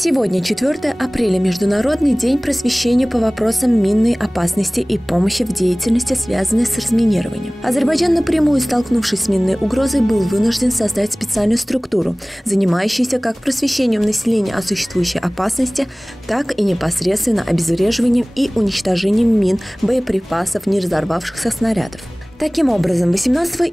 Сегодня, 4 апреля, Международный день просвещения по вопросам минной опасности и помощи в деятельности, связанной с разминированием. Азербайджан, напрямую столкнувшись с минной угрозой, был вынужден создать специальную структуру, занимающуюся как просвещением населения о существующей опасности, так и непосредственно обезвреживанием и уничтожением мин, боеприпасов, не разорвавшихся снарядов. Таким образом, 18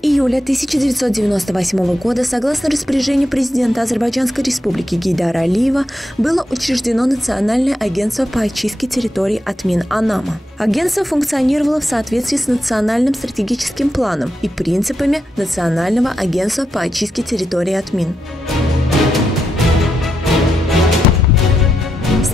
июля 1998 года, согласно распоряжению президента Азербайджанской республики Гейдара Алиева, было учреждено Национальное агентство по очистке территорий от мин Анама. Агентство функционировало в соответствии с национальным стратегическим планом и принципами Национального агентства по очистке территорий от мин.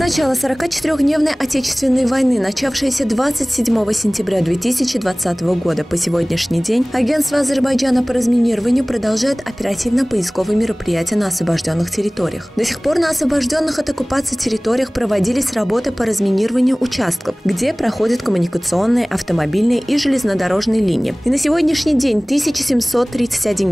Начала 44-дневной Отечественной войны, начавшейся 27 сентября 2020 года по сегодняшний день, Агентство Азербайджана по разминированию продолжает оперативно-поисковые мероприятия на освобожденных территориях. До сих пор на освобожденных от оккупации территориях проводились работы по разминированию участков, где проходят коммуникационные, автомобильные и железнодорожные линии. И на сегодняшний день 1731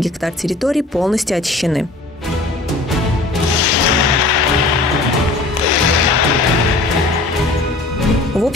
гектар территорий полностью очищены.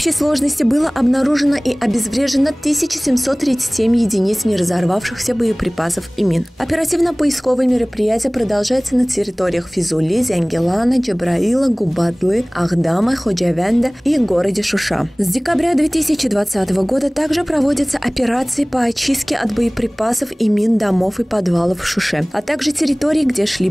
Общей сложности было обнаружено и обезврежено 1737 единиц неразорвавшихся боеприпасов и мин. Оперативно-поисковые мероприятия продолжаются на территориях Физули, Зянгелана, Джабраила, Губадлы, Ахдама, Ходжавенда и городе Шуша. С декабря 2020 года также проводятся операции по очистке от боеприпасов и мин домов и подвалов в Шуше, а также территорий, где шли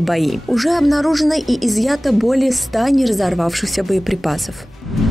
бои. Уже обнаружено и изъято более 100 неразорвавшихся боеприпасов.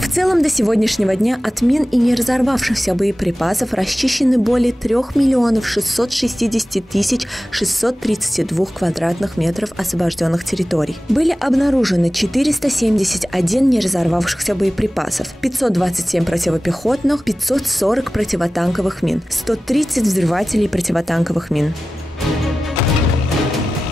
В целом до сегодняшнего дня от мин и не разорвавшихся боеприпасов расчищены более 3 миллионов 660 тысяч 632 квадратных метров освобожденных территорий. Были обнаружены 471 неразорвавшихся боеприпасов, 527 противопехотных, 540 противотанковых мин, 130 взрывателей противотанковых мин.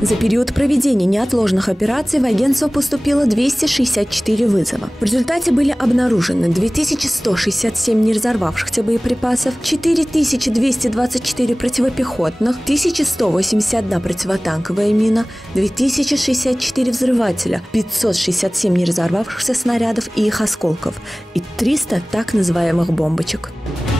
За период проведения неотложных операций в агентство поступило 264 вызова. В результате были обнаружены 2167 неразорвавшихся боеприпасов, 4224 противопехотных, 1181 противотанковая мина, 2064 взрывателя, 567 неразорвавшихся снарядов и их осколков и 300 так называемых бомбочек.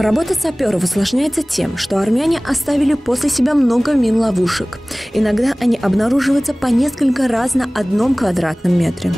Работа саперов усложняется тем, что армяне оставили после себя много мин-ловушек. Иногда они обнаруживаются по несколько раз на одном квадратном метре.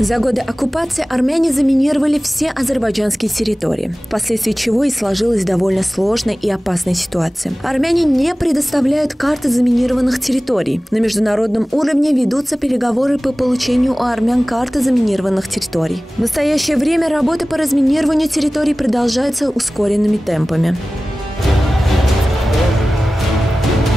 За годы оккупации армяне заминировали все азербайджанские территории, впоследствии чего и сложилась довольно сложная и опасная ситуация. Армяне не предоставляют карты заминированных территорий. На международном уровне ведутся переговоры по получению у армян карты заминированных территорий. В настоящее время работы по разминированию территорий продолжаются ускоренными темпами.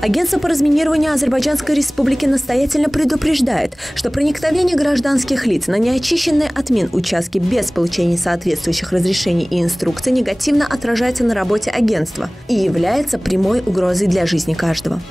Агентство по разминированию Азербайджанской республики настоятельно предупреждает, что проникновение гражданских лиц на неочищенные от мин участки без получения соответствующих разрешений и инструкций негативно отражается на работе агентства и является прямой угрозой для жизни каждого.